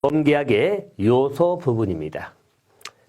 보험계약의 요소 부분입니다.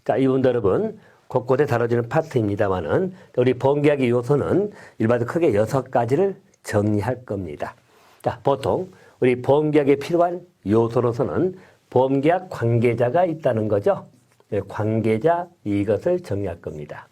자, 이분 여러분 곳곳에 다뤄지는 파트입니다만은 우리 보험계약의 요소는 일반적으로 크게 여섯 가지를 정리할 겁니다. 자, 보통 우리 보험계약에 필요한 요소로서는 보험계약 관계자가 있다는 거죠. 네, 관계자 이것을 정리할 겁니다.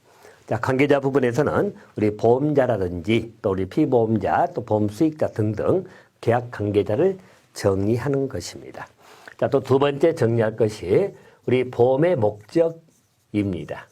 자, 관계자 부분에서는 우리 보험자라든지 또 우리 피보험자 또 보험 수익자 등등 계약 관계자를 정리하는 것입니다. 자, 또 두 번째 정리할 것이 우리 보험의 목적입니다.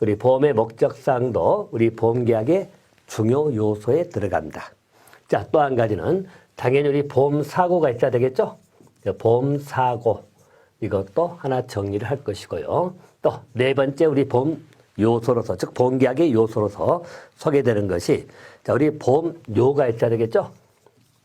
우리 보험의 목적상도 우리 보험계약의 중요 요소에 들어간다. 자, 또 한 가지는 당연히 우리 보험 사고가 있어야 되겠죠? 보험 사고 이것도 하나 정리를 할 것이고요. 또 네 번째 우리 보험 요소로서 즉 보험계약의 요소로서 소개되는 것이 자, 우리 보험료가 있어야 되겠죠?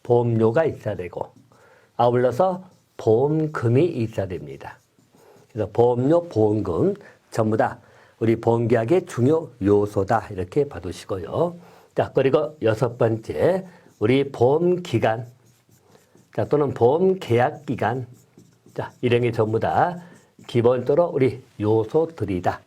보험료가 있어야 되고 아울러서 보험금이 있어야 됩니다. 그래서 보험료, 보험금 전부 다 우리 보험계약의 중요 요소다 이렇게 봐두시고요. 자 그리고 여섯 번째 우리 보험기간 자 또는 보험계약기간 자 이런 게 전부 다 기본적으로 우리 요소들이다.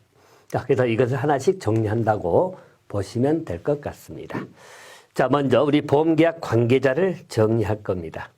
자 그래서 이것을 하나씩 정리한다고 보시면 될 것 같습니다. 자 먼저 우리 보험계약 관계자를 정리할 겁니다.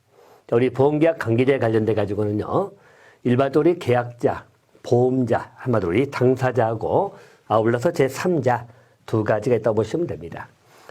자, 우리 보험계약 관계자에 관련돼 가지고는요 일반적으로 우리 계약자, 보험자 한마디로 우리 당사자하고 아울러서 제 3자 두 가지가 있다고 보시면 됩니다.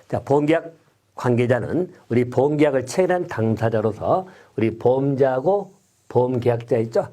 자 보험계약 관계자는 우리 보험계약을 체결한 당사자로서 우리 보험자하고 보험계약자 있죠.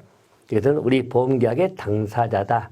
이것은 우리 보험계약의 당사자다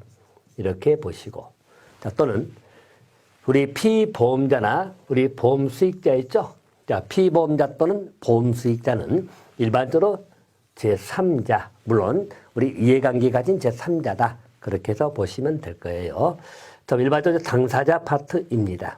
이렇게 보시고 자 또는 우리 피보험자나 우리 보험 수익자 있죠? 자, 피보험자 또는 보험 수익자는 일반적으로 제3자, 물론 우리 이해관계 가진 제3자다. 그렇게 해서 보시면 될 거예요. 자, 일반적으로 당사자 파트입니다.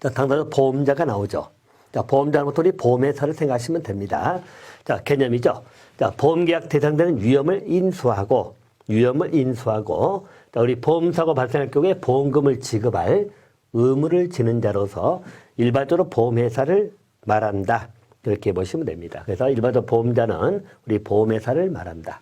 자, 당사자 보험자가 나오죠. 자, 보험자는 우리 보험회사를 생각하시면 됩니다. 자, 개념이죠. 자, 보험계약 대상되는 위험을 인수하고, 위험을 인수하고, 자, 우리 보험사고 발생할 경우에 보험금을 지급할 의무를 지는 자로서 일반적으로 보험회사를 말한다. 이렇게 보시면 됩니다. 그래서 일반적으로 보험자는 우리 보험회사를 말한다.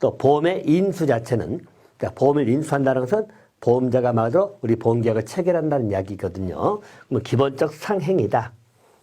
또 보험의 인수 자체는 그러니까 보험을 인수한다는 것은 보험자가 말로 우리 보험계약을 체결한다는 이야기거든요. 그럼 기본적 상행이다.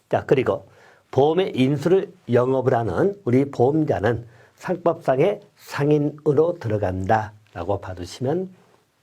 자 그리고 보험의 인수를 영업을 하는 우리 보험자는 상법상의 상인으로 들어간다라고 봐두시면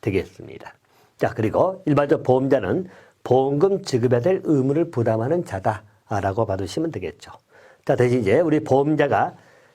되겠습니다. 자 그리고 일반적 보험자는 보험금 지급해야 될 의무를 부담하는 자다라고 봐두시면 되겠죠. 자 대신 이제 우리 보험자가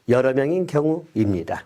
여러 명인 경우입니다.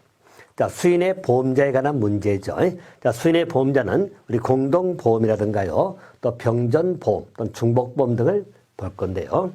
자, 수인의 보험자에 관한 문제죠. 자, 수인의 보험자는 우리 공동보험이라든가요, 또 병전보험, 또는 중복보험 등을 볼 건데요.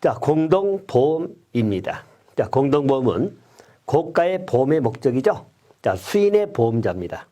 자, 공동보험입니다. 자, 공동보험은 고가의 보험의 목적이죠. 자, 수인의 보험자입니다.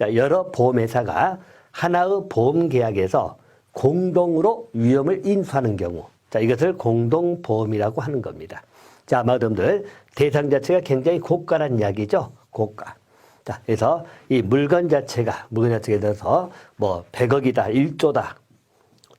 자, 여러 보험회사가 하나의 보험 계약에서 공동으로 위험을 인수하는 경우, 자, 이것을 공동보험이라고 하는 겁니다. 자, 여러분들 대상 자체가 굉장히 고가란 이야기죠. 고가. 자, 그래서 이 물건 자체가 물건 자체에 대해서 뭐 100억이다, 1조다.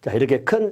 자, 이렇게 큰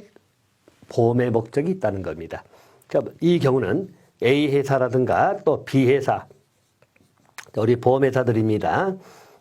보험의 목적이 있다는 겁니다. 자, 이 경우는 A 회사라든가 또 B 회사, 우리 보험회사들입니다.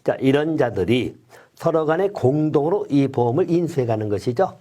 자, 이런 자들이 서로 간에 공동으로 이 보험을 인수해 가는 것이죠.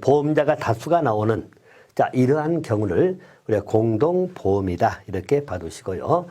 보험자가 다수가 나오는 자, 이러한 경우를 우리가 공동보험이다. 이렇게 봐두시고요.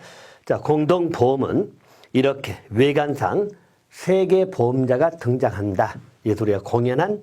자, 공동보험은 이렇게 외관상 세개 보험자가 등장한다. 이것을 우리가 공연한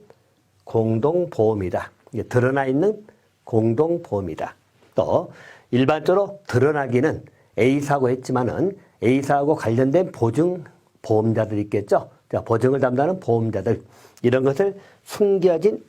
공동보험이다. 드러나 있는 공동보험이다. 또 일반적으로 드러나기는 A사고 했지만은 A사하고 관련된 보증 보험자들 있겠죠. 자, 보증을 담당하는 보험자들 이런 것을 숨겨진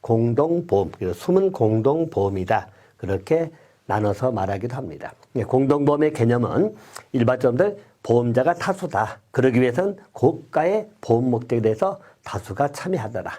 공동보험, 숨은 공동보험이다. 그렇게 나눠서 말하기도 합니다. 예, 공동보험의 개념은 일반적으로 보험자가 다수다. 그러기 위해서는 고가의 보험 목적에 대해서 다수가 참여하더라.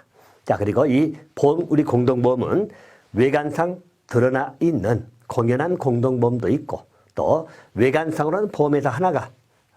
자, 그리고 이 보험, 우리 공동보험은 외관상 드러나 있는 공연한 공동보험도 있고 또 외관상으로는 보험회사 하나가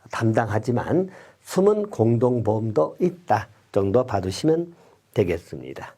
담당하지만 숨은 공동보험도 있다 정도 봐두시면 되겠습니다.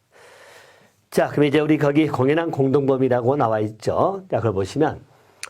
자, 그럼 이제 우리 거기 공연한 공동보험이라고 나와 있죠. 자, 그걸 보시면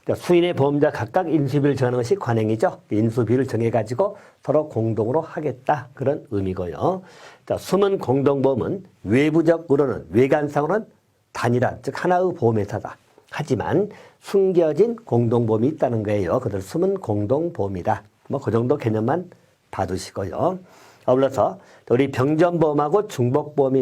자, 수인의 보험자 각각 인수비를 정하는 것이 관행이죠. 인수비를 정해가지고 서로 공동으로 하겠다. 그런 의미고요. 자, 숨은 공동보험은 외부적으로는, 외관상으로는 단일한, 즉 하나의 보험회사다. 하지만 숨겨진 공동보험이 있다는 거예요. 그들 숨은 공동보험이다. 뭐 그 정도 개념만 봐두시고요. 아울러서 우리 병전보험하고 중복보험이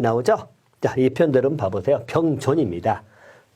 나오죠. 자, 이 편들은 봐보세요. 병존입니다.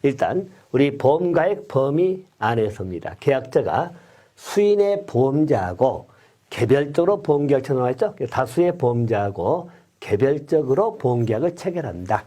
일단 우리 보험가액 범위 안에서입니다. 계약자가 수인의 보험자하고 개별적으로 보험계약을 나와 있죠. 다수의 보험자하고 개별적으로 보험계약을 체결한다.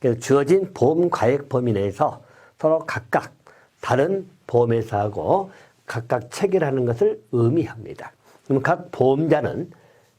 그래서 주어진 보험가액 범위 내에서 서로 각각 다른 보험회사하고 각각 체결하는 것을 의미합니다. 그럼 각 보험자는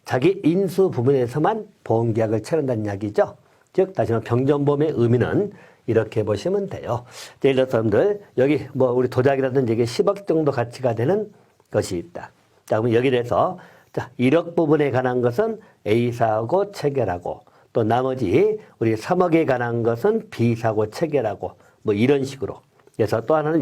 자기 인수 부분에서만 보험계약을 체결한다는 이야기죠. 즉 다시 말해 병전보험의 의미는 이렇게 보시면 돼요. 예를 들어서 여러분들 여기 뭐 우리 도자기라든지 이게 10억 정도 가치가 되는 것이 있다. 자 그러면 여기 대해서 자 1억 부분에 관한 것은 A사하고 체결하고 또 나머지 우리 3억에 관한 것은 B사하고 체결하고 뭐 이런 식으로 그래서 또 하나는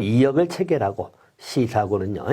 2억을 체결하고 C사하고는요.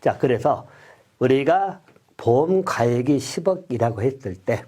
자 그래서 우리가 보험 가액이 10억이라고 했을 때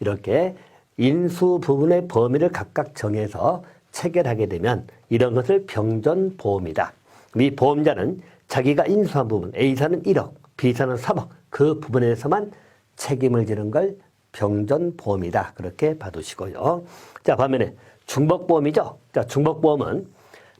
이렇게 인수 부분의 범위를 각각 정해서 체결하게 되면 이런 것을 병전 보험이다. 이 보험자는 자기가 인수한 부분, A사는 1억, B사는 3억, 그 부분에서만 책임을 지는 걸 병전 보험이다. 그렇게 봐두시고요. 자, 반면에 중복보험이죠. 자, 중복보험은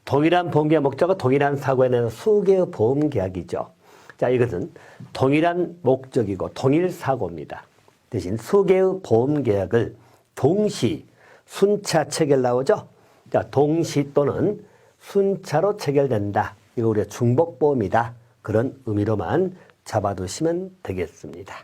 동일한 보험계약 목적과 동일한 사고에 대한 수개의 보험계약이죠. 자, 이것은 동일한 목적이고 동일 사고입니다. 대신 수개의 보험계약을 동시 순차 체결 나오죠. 자, 동시 또는 순차로 체결된다. 이거 우리가 중복보험이다. 그런 의미로만 잡아두시면 되겠습니다.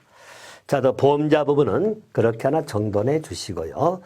자, 더 보험자 부분은 그렇게 하나 정돈해 주시고요.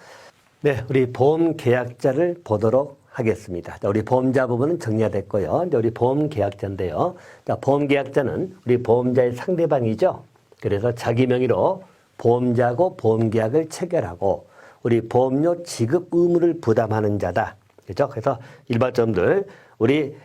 네, 우리 보험 계약자를 보도록 하겠습니다. 자, 우리 보험자 부분은 정리가 됐고요. 이제 우리 보험 계약자인데요. 자, 보험 계약자는 우리 보험자의 상대방이죠. 그래서 자기 명의로 보험자고 보험 계약을 체결하고 우리 보험료 지급 의무를 부담하는 자다. 그렇죠? 그래서 일반점들 우리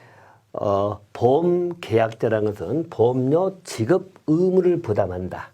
어, 보험 계약자라는 것은 보험료 지급 의무를 부담한다.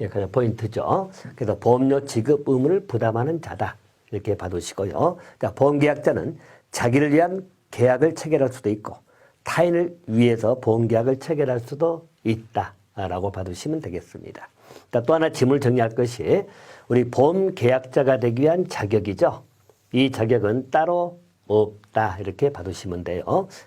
예, 그냥 포인트죠. 그래서 보험료 지급 의무를 부담하는 자다. 이렇게 봐두시고요. 자, 보험 계약자는 자기를 위한 계약을 체결할 수도 있고 타인을 위해서 보험 계약을 체결할 수도 있다라고 봐두시면 되겠습니다. 자, 또 하나 짐을 정리할 것이 우리 보험 계약자가 되기 위한 자격이죠. 이 자격은 따로 없다 이렇게 봐두시면 돼요.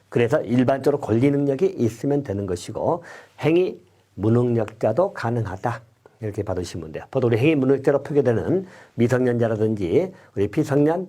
그래서 일반적으로 권리 능력이 있으면 되는 것이고 행위 무능력자도 가능하다. 이렇게 받으시면 돼요. 보통 우리 행위 무능력자로 표기되는 미성년자라든지 우리 피성년,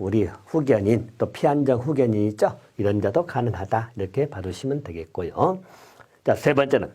우리 후견인, 또 피한정 후견인 있죠? 이런 자도 가능하다. 이렇게 받으시면 되겠고요. 자, 세 번째는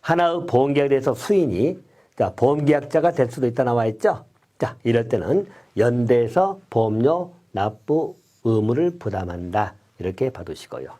하나의 보험계약에 대해서 수인이 자, 보험계약자가 될 수도 있다 나와 있죠? 자, 이럴 때는 연대에서 보험료 납부 의무를 부담한다. 이렇게 봐두시고요.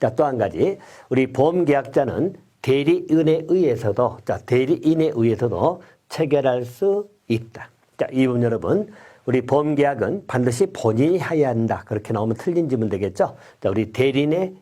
자, 또 한 가지. 우리 보험계약자는 대리인에 의해서도, 자, 대리인에 의해서도 체결할 수 있다. 자, 이 부분 여러분. 우리 보험계약은 반드시 본인이 해야 한다. 그렇게 나오면 틀린 지문 되겠죠? 자, 우리 대리인에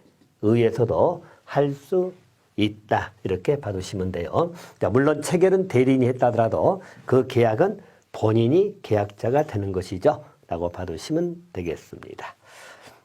의해서도 할 수 있다. 이렇게 봐두시면 돼요. 자, 물론 체결은 대리인이 했다 하더라도 그 계약은 본인이 계약자가 되는 것이죠. 라고 봐두시면 되겠습니다.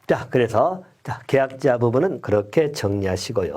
자, 그래서 자, 계약자 부분은 그렇게 정리하시고요.